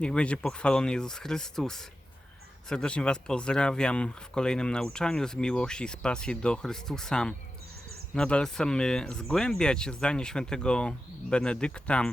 Niech będzie pochwalony Jezus Chrystus. Serdecznie Was pozdrawiam w kolejnym nauczaniu z miłości i z pasji do Chrystusa. Nadal chcemy zgłębiać zdanie świętego Benedykta,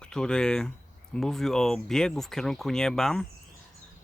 który mówił o biegu w kierunku nieba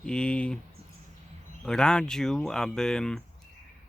i radził, aby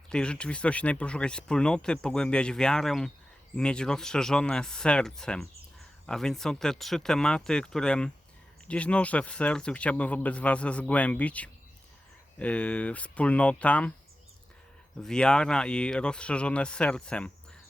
w tej rzeczywistości najpierw szukać wspólnoty, pogłębiać wiarę i mieć rozszerzone serce. A więc są te trzy tematy, które gdzieś noszę w sercu, chciałbym wobec Was zgłębić. Yy, wspólnota, wiara i rozszerzone serce.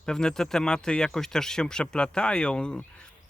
Pewne te tematy jakoś też się przeplatają.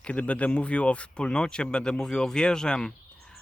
Kiedy będę mówił o wspólnocie, będę mówił o wierze,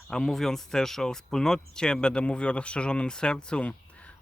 a mówiąc też o wspólnocie, będę mówił o rozszerzonym sercu.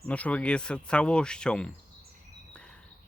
No człowiek jest całością.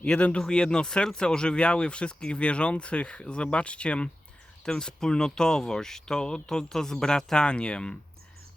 Jeden duch i jedno serce ożywiały wszystkich wierzących. Zobaczcie tę wspólnotowość, to, to, to z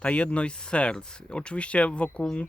ta jedność serc. Oczywiście wokół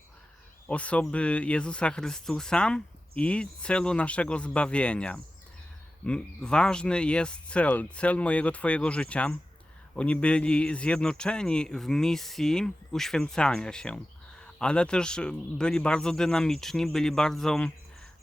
osoby Jezusa Chrystusa i celu naszego zbawienia. Ważny jest cel, cel mojego Twojego życia. Oni byli zjednoczeni w misji uświęcania się, ale też byli bardzo dynamiczni, byli bardzo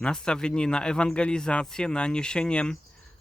nastawieni na ewangelizację, na niesienie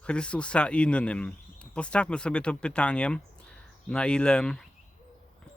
Chrystusa innym. Postawmy sobie to pytanie, na ile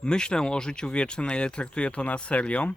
myślę o życiu wiecznym, na ile traktuję to na serio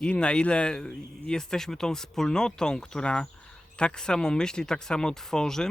i na ile jesteśmy tą wspólnotą, która tak samo myśli, tak samo tworzy,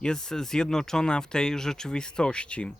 jest zjednoczona w tej rzeczywistości.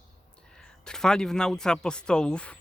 Trwali w nauce apostołów.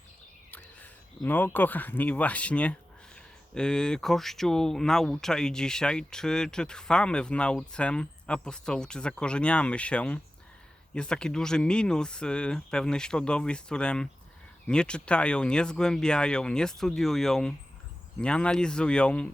No, kochani, właśnie yy, Kościół naucza i dzisiaj, czy, czy trwamy w nauce apostołów, czy zakorzeniamy się. Jest taki duży minus y, pewnych środowisk, które nie czytają, nie zgłębiają, nie studiują, nie analizują.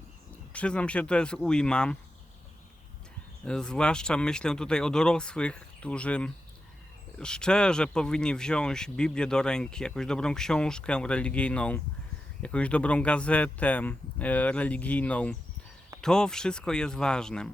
Przyznam się, to jest ujma. Zwłaszcza myślę tutaj o dorosłych, którzy szczerze powinni wziąć Biblię do ręki, jakąś dobrą książkę religijną, jakąś dobrą gazetę e, religijną. To wszystko jest ważne.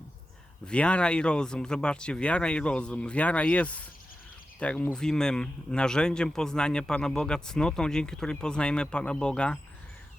Wiara i rozum, zobaczcie, wiara i rozum. Wiara jest, tak jak mówimy, narzędziem poznania Pana Boga, cnotą, dzięki której poznajemy Pana Boga,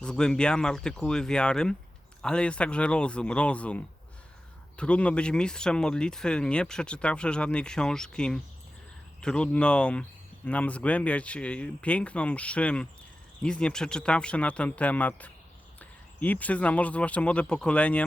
zgłębiamy artykuły wiary, ale jest także rozum, rozum. Trudno być mistrzem modlitwy, nie przeczytawszy żadnej książki. Trudno nam zgłębiać e, piękną mszy, nic nie przeczytawszy na ten temat. I przyznam, może zwłaszcza młode pokolenie,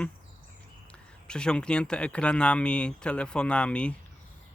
przesiąknięte ekranami, telefonami.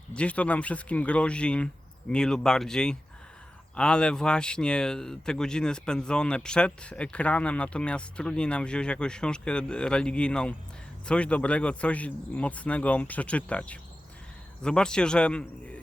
Gdzieś to nam wszystkim grozi, mniej lub bardziej, ale właśnie te godziny spędzone przed ekranem, natomiast trudniej nam wziąć jakąś książkę religijną, coś dobrego, coś mocnego przeczytać. Zobaczcie, że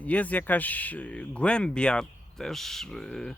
jest jakaś głębia też yy,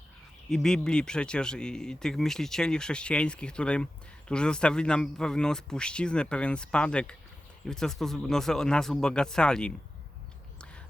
i Biblii przecież, i, i tych myślicieli chrześcijańskich, które, którzy zostawili nam pewną spuściznę, pewien spadek i w ten sposób nas, nas ubogacali.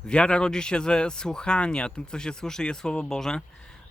Wiara rodzi się ze słuchania, tym co się słyszy jest Słowo Boże.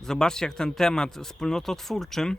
Zobaczcie jak ten temat wspólnototwórczym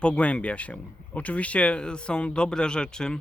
pogłębia się. Oczywiście są dobre rzeczy.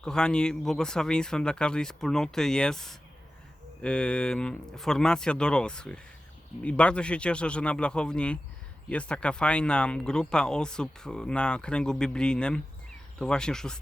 Kochani, błogosławieństwem dla każdej wspólnoty jest yy, formacja dorosłych. I bardzo się cieszę, że na Blachowni jest taka fajna grupa osób na kręgu biblijnym. To właśnie 6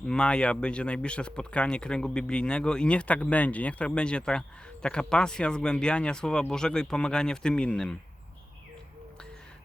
maja będzie najbliższe spotkanie kręgu biblijnego i niech tak będzie. Niech tak będzie ta, taka pasja zgłębiania Słowa Bożego i pomagania w tym innym.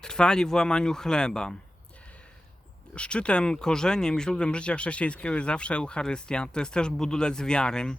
Trwali w łamaniu chleba. Szczytem, korzeniem, źródłem życia chrześcijańskiego jest zawsze Eucharystia. To jest też budulec wiary.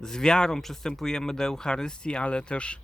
Z wiarą przystępujemy do Eucharystii, ale też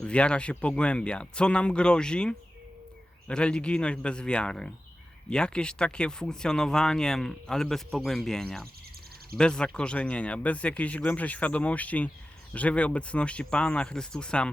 wiara się pogłębia. Co nam grozi? Religijność bez wiary. Jakieś takie funkcjonowanie, ale bez pogłębienia, bez zakorzenienia, bez jakiejś głębszej świadomości żywej obecności Pana Chrystusa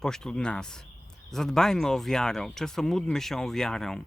pośród nas. Zadbajmy o wiarę, często módlmy się o wiarę.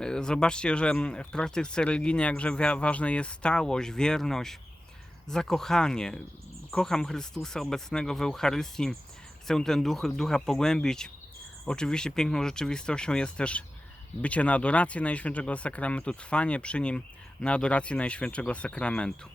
E, Zobaczcie, że w praktyce religijnej jakże ważna jest stałość, wierność, zakochanie. Kocham Chrystusa obecnego w Eucharystii, chcę ten duch, ducha pogłębić. Oczywiście piękną rzeczywistością jest też bycie na adoracji Najświętszego Sakramentu, trwanie przy nim na adoracji Najświętszego Sakramentu.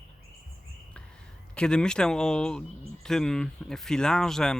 Kiedy myślę o tym filarze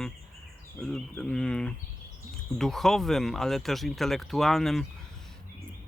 mm, duchowym, ale też intelektualnym,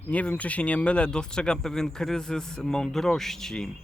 nie wiem czy się nie mylę, dostrzegam pewien kryzys mądrości.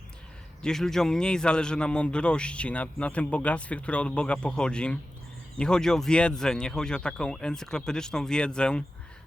Gdzieś ludziom mniej zależy na mądrości, na, na tym bogactwie, które od Boga pochodzi. Nie chodzi o wiedzę, nie chodzi o taką encyklopedyczną wiedzę,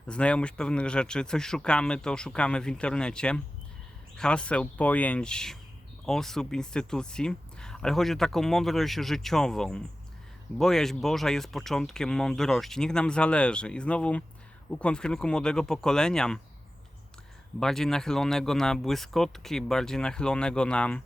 znajomość pewnych rzeczy. Coś szukamy, to szukamy w internecie. Haseł, pojęć, osób, instytucji, ale chodzi o taką mądrość życiową. Bojaźń Boża jest początkiem mądrości. Niech nam zależy. I znowu ukłon w kierunku młodego pokolenia, bardziej nachylonego na błyskotki, bardziej nachylonego na e,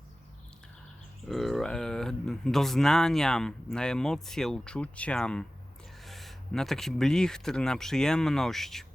doznania, na emocje, uczucia, na taki blichtr, na przyjemność.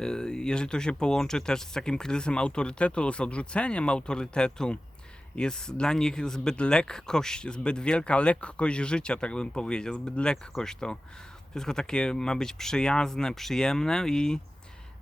E, Jeżeli to się połączy też z takim kryzysem autorytetu, z odrzuceniem autorytetu, jest dla nich zbyt lekkość, zbyt wielka lekkość życia, tak bym powiedział, zbyt lekkość to wszystko takie ma być przyjazne, przyjemne i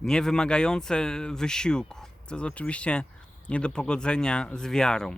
nie wymagające wysiłku. To jest oczywiście nie do pogodzenia z wiarą.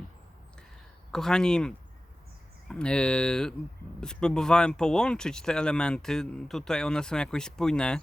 Kochani, yy, spróbowałem połączyć te elementy. Tutaj one są jakoś spójne.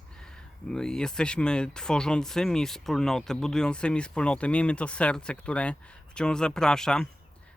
Jesteśmy tworzącymi wspólnotę, budującymi wspólnotę. Miejmy to serce, które wciąż zaprasza.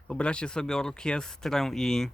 Wyobraźcie sobie orkiestrę i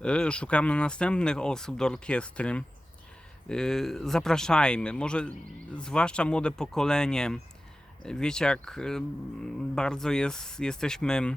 yy, szukamy następnych osób do orkiestry. Yy, zapraszajmy, może zwłaszcza młode pokolenie. Wiecie, jak yy, bardzo jest, jesteśmy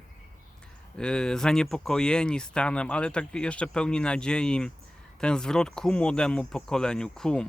zaniepokojeni stanem, ale tak jeszcze pełni nadziei ten zwrot ku młodemu pokoleniu, ku.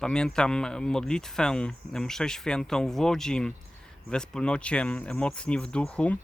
Pamiętam modlitwę, mszę świętą w Łodzi we wspólnocie Mocni w Duchu.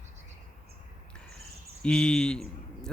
I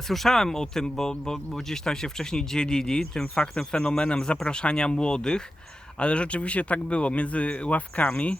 słyszałem o tym, bo, bo, bo gdzieś tam się wcześniej dzielili tym faktem, fenomenem zapraszania młodych, ale rzeczywiście tak było między ławkami,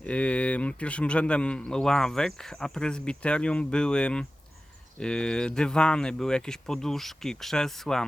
yy, pierwszym rzędem ławek, a prezbiterium były yy, dywany, były jakieś poduszki, krzesła,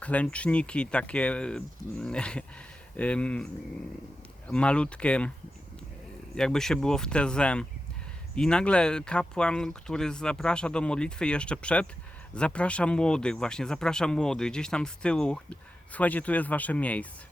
klęczniki takie yy, malutkie, jakby się było w tezę. I nagle kapłan, który zaprasza do modlitwy jeszcze przed, zaprasza młodych, właśnie zaprasza młodych, gdzieś tam z tyłu. Słuchajcie, tu jest wasze miejsce.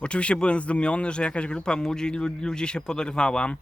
Oczywiście byłem zdumiony, że jakaś grupa młodzi lu- ludzi się poderwała.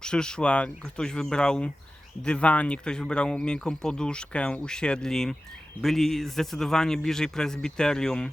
Przyszła, ktoś wybrał dywanik, ktoś wybrał miękką poduszkę, usiedli. Byli zdecydowanie bliżej prezbiterium.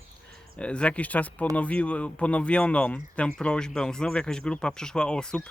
E, Za jakiś czas ponowiły, ponowiono tę prośbę. Znowu jakaś grupa przyszła osób.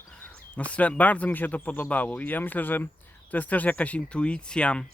No, bardzo mi się to podobało i ja myślę, że to jest też jakaś intuicja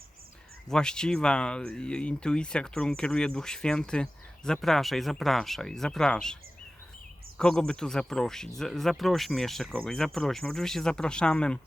właściwa, intuicja, którą kieruje Duch Święty. Zapraszaj, zapraszaj, zapraszaj. Kogo by tu zaprosić? Zaprośmy jeszcze kogoś, zaprośmy. Oczywiście zapraszamy.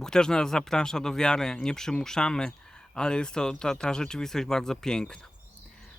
Bóg też nas zaprasza do wiary, nie przymuszamy, ale jest to ta, ta rzeczywistość bardzo piękna.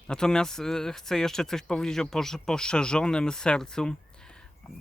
Natomiast y, chcę jeszcze coś powiedzieć o posz- poszerzonym sercu.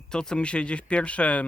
To, co mi się gdzieś pierwsze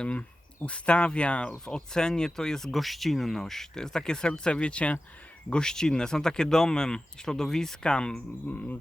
ym, ustawia w ocenie, to jest gościnność. To jest takie serce, wiecie, gościnne. Są takie domy, środowiska,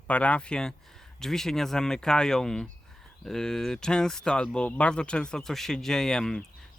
parafie, drzwi się nie zamykają. Yy, często albo bardzo często coś się dzieje,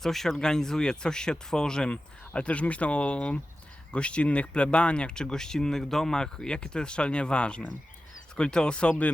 coś się organizuje, coś się tworzy, ale też myślę o gościnnych plebaniach czy gościnnych domach, jakie to jest szalenie ważne. Kolei te osoby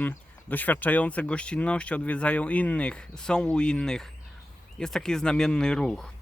doświadczające gościnności odwiedzają innych, są u innych, jest taki znamienny ruch.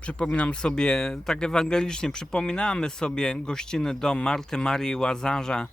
Przypominam sobie, tak ewangelicznie, przypominamy sobie gościnny dom Marty, Marii i Łazarza.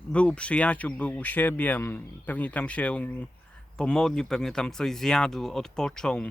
Był u przyjaciół, był u siebie, pewnie tam się pomodlił, pewnie tam coś zjadł, odpoczął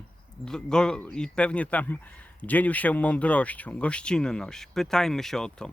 go, i pewnie tam dzielił się mądrością, gościnność. Pytajmy się o to.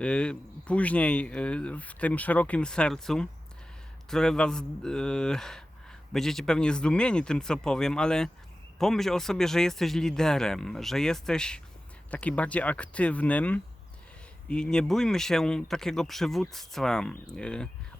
Y, Później y, w tym szerokim sercu, które was y, będziecie pewnie zdumieni tym, co powiem, ale pomyśl o sobie, że jesteś liderem, że jesteś taki bardziej aktywnym i nie bójmy się takiego przywództwa.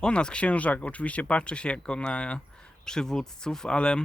O nas, księżak, oczywiście patrzy się jako na przywódców, ale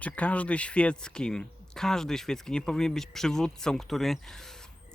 czy każdy świecki, każdy świecki nie powinien być przywódcą, który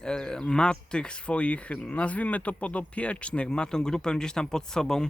e, ma tych swoich, nazwijmy to podopiecznych, ma tę grupę gdzieś tam pod sobą,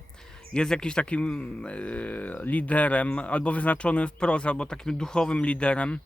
jest jakimś takim e, liderem, albo wyznaczonym wprost, albo takim duchowym liderem,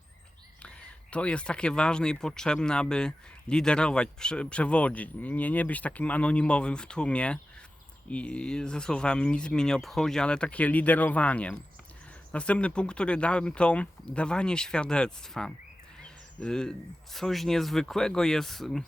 to jest takie ważne i potrzebne, aby liderować, prze, przewodzić, nie, nie być takim anonimowym w tłumie i ze słowami nic mnie nie obchodzi, ale takie liderowanie. Następny punkt, który dałem, to dawanie świadectwa. Y, Coś niezwykłego jest mm,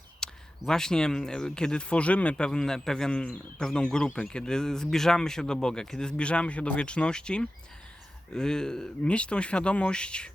właśnie, y, kiedy tworzymy pewne, pewien, pewną grupę, kiedy zbliżamy się do Boga, kiedy zbliżamy się do wieczności, y, mieć tą świadomość,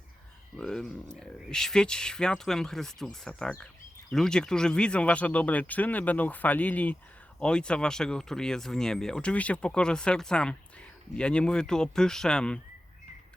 y, świeć światłem Chrystusa, tak? Ludzie, którzy widzą wasze dobre czyny, będą chwalili Ojca waszego, który jest w niebie. Oczywiście w pokorze serca, ja nie mówię tu o pysze,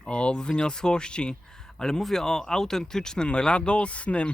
o wyniosłości, ale mówię o autentycznym, radosnym,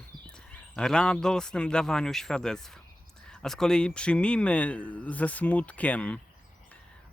radosnym dawaniu świadectwa. A z kolei przyjmijmy ze smutkiem,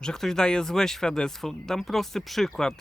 że ktoś daje złe świadectwo. Dam prosty przykład.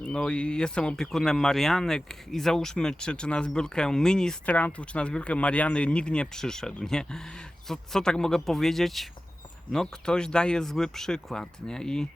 No, jestem opiekunem Marianek i załóżmy, czy, czy na zbiórkę ministrantów, czy na zbiórkę Mariany nikt nie przyszedł, nie? Co, co tak mogę powiedzieć? No, ktoś daje zły przykład, nie? I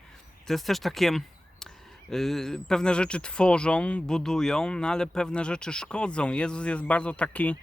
to jest też takie, pewne rzeczy tworzą, budują, no ale pewne rzeczy szkodzą. Jezus jest bardzo taki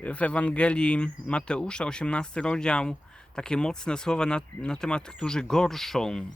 w Ewangelii Mateusza, 18 rozdział, takie mocne słowa na, na temat, którzy gorszą.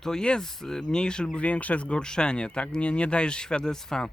To jest mniejsze lub większe zgorszenie, tak? Nie, nie dajesz świadectwa,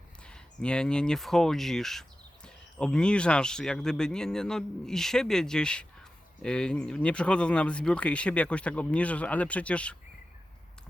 nie, nie, nie wchodzisz, obniżasz, jak gdyby, nie, nie, no i siebie gdzieś, y, nie przechodząc na zbiórkę i siebie jakoś tak obniżasz, ale przecież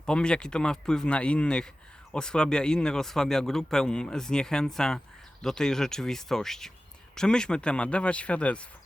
pomyśl jaki to ma wpływ na innych, osłabia innych, osłabia grupę, zniechęca do tej rzeczywistości. Przemyślmy temat, dawać świadectwo.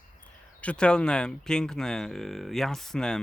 Czytelne, piękne, y, jasne,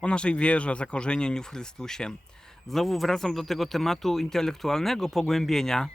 o naszej wierze, zakorzenieniu w Chrystusie. Znowu wracam do tego tematu intelektualnego pogłębienia.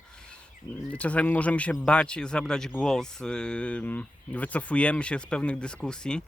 Y, Czasami możemy się bać zabrać głos, y, wycofujemy się z pewnych dyskusji.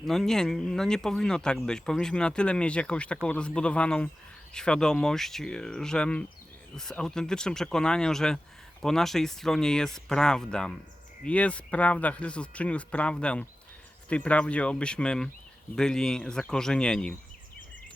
No nie, no nie powinno tak być. Powinniśmy na tyle mieć jakąś taką rozbudowaną świadomość, y, że z autentycznym przekonaniem, że po naszej stronie jest prawda. Jest prawda, Chrystus przyniósł prawdę. W tej prawdzie obyśmy byli zakorzenieni.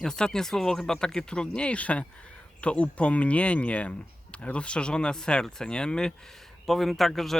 I ostatnie słowo, chyba takie trudniejsze, to upomnienie, rozszerzone serce. Nie? My powiem tak, że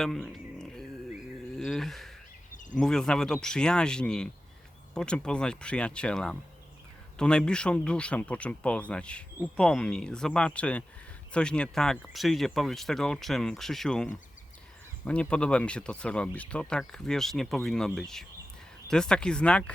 yy, mówiąc nawet o przyjaźni, po czym poznać przyjaciela? Tą najbliższą duszę, po czym poznać? Upomni, zobaczy coś nie tak, przyjdzie, powie cztery oczym, Krzysiu, no nie podoba mi się to, co robisz. To tak, wiesz, nie powinno być. To jest taki znak.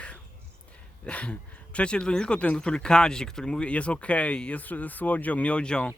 Przecież to nie tylko ten, który kadzi, który mówi, jest ok, jest słodzią, miodzią,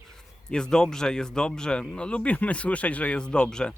jest dobrze, jest dobrze. No, lubimy słyszeć, że jest dobrze.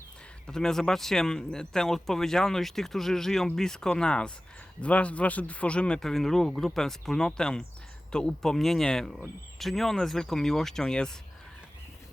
Natomiast zobaczcie tę odpowiedzialność tych, którzy żyją blisko nas. Zwłasz- Zwłaszcza tworzymy pewien ruch, grupę, wspólnotę, to upomnienie czynione z wielką miłością jest,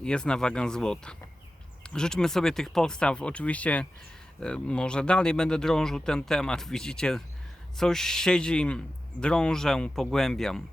jest na wagę złota. Życzmy sobie tych podstaw. Oczywiście e, może dalej będę drążył ten temat. Widzicie, coś siedzi, drążę, pogłębiam.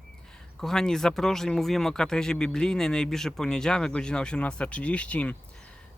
Kochani, zaproszeń mówiłem o katechezie biblijnej, najbliższy poniedziałek, godzina 18.30.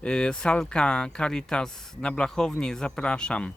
Y, Salka Caritas na Blachowni, zapraszam.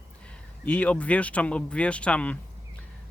I obwieszczam, obwieszczam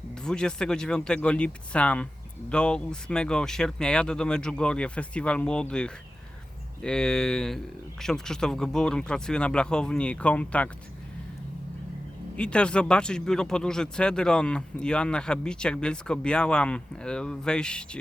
29 lipca do 8 sierpnia jadę do Medjugorje, Festiwal Młodych. Yy, Ksiądz Krzysztof Gburn pracuje na Blachowni, kontakt. I też zobaczyć biuro podróży Cedron, Joanna Habiciak, Bielsko-Biała, yy, wejść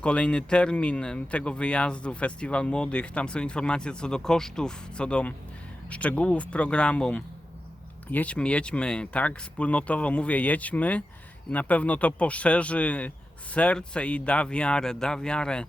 kolejny termin tego wyjazdu, Festiwal Młodych. Tam są informacje co do kosztów, co do szczegółów programu. Jedźmy, jedźmy, tak, wspólnotowo mówię, jedźmy i na pewno to poszerzy serce i da wiarę, da wiarę.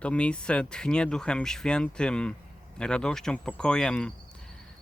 To miejsce tchnie Duchem Świętym, radością, pokojem.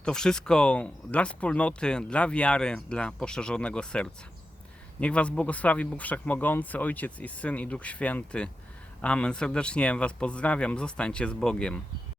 To wszystko dla wspólnoty, dla wiary, dla poszerzonego serca. Niech Was błogosławi Bóg Wszechmogący, Ojciec i Syn i Duch Święty. Amen. Serdecznie Was pozdrawiam. Zostańcie z Bogiem.